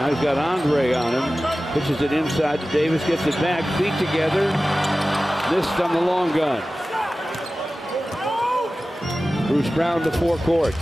Now he's got Andre on him. Pitches it inside to Davis, gets it back, feet together. Missed on the long gun. Bruce Brown to forecourt.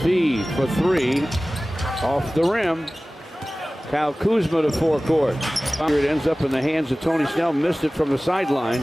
Speed for three. Off the rim. Kyle Kuzma to forecourt. It ends up in the hands of Tony Snell. Missed it from the sideline.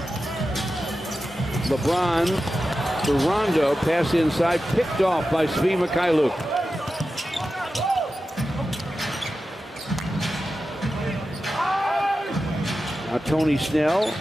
LeBron to Rondo. Pass inside. Picked off by Svi Mykhailiuk. Now Tony Snell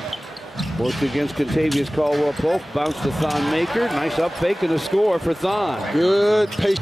worked against Kentavious Caldwell Pope. Bounce to Thon Maker. Nice up fake and a score for Thon. Good pace.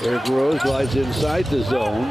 Derrick Rose lies inside the zone.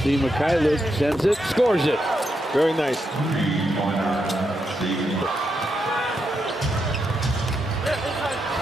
Svi Mykhailiuk sends it, scores it. Very nice.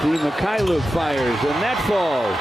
Svi Mykhailiuk fires, and that falls.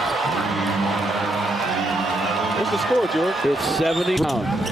What's the score, George? It's 70 pounds.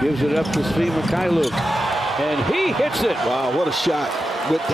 Gives it up to Svi Mykhailiuk, and he hits it. Wow, what a shot.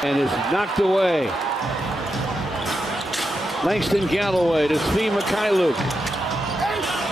And is knocked away. Langston Galloway to Svi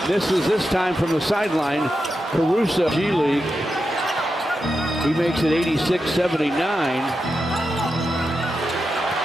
This is this time from the sideline. Caruso, G League. He makes it 86-79.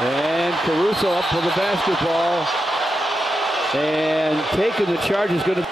And Caruso up for the basketball. And taking the charge is going to...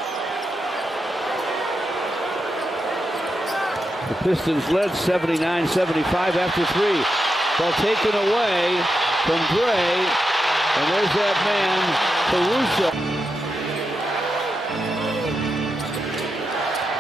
The Pistons led 79-75 after three. Ball taken away from Gray. And there's that man, Caruso.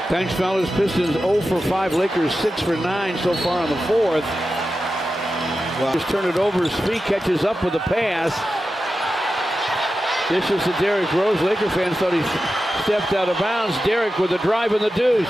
Thanks, fellas. Pistons 0 for 5. Lakers 6 for 9 so far on the fourth. Wow. Just turn it over. Speed catches up with a pass. This is to Derrick Rose. Laker fans thought he stepped out of bounds. Derrick with a drive and the deuce.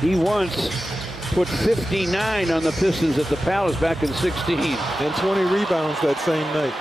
He once put 59 on the Pistons at the Palace back in 16. And 20 rebounds that same night.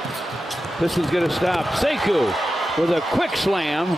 Pistons get a stop. Sekou with a quick slam.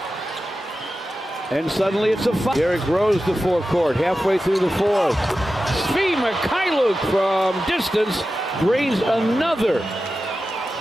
And suddenly it's a fight. Derrick Rose the forecourt, halfway through the fourth. Svi Mykhailiuk from distance drains another.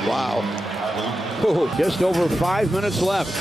Wow. Just over five minutes left.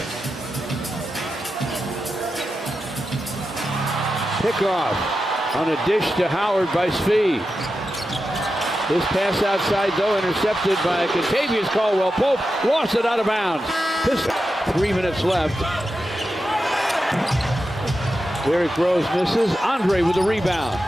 Pickoff on a dish to Howard by Svi. This pass outside, though, intercepted by Kentavious Caldwell Pope. Lost it out of bounds. Three minutes left. Derrick Rose misses. Andre with the rebound.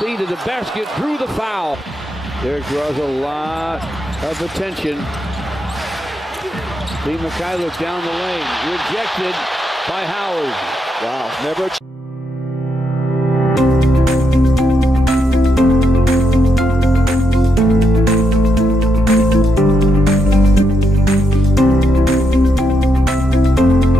Feed to the basket, drew the foul. Derrick draws a lot of attention. Svi Mykhailiuk down the lane. Rejected by Howard. Wow, never.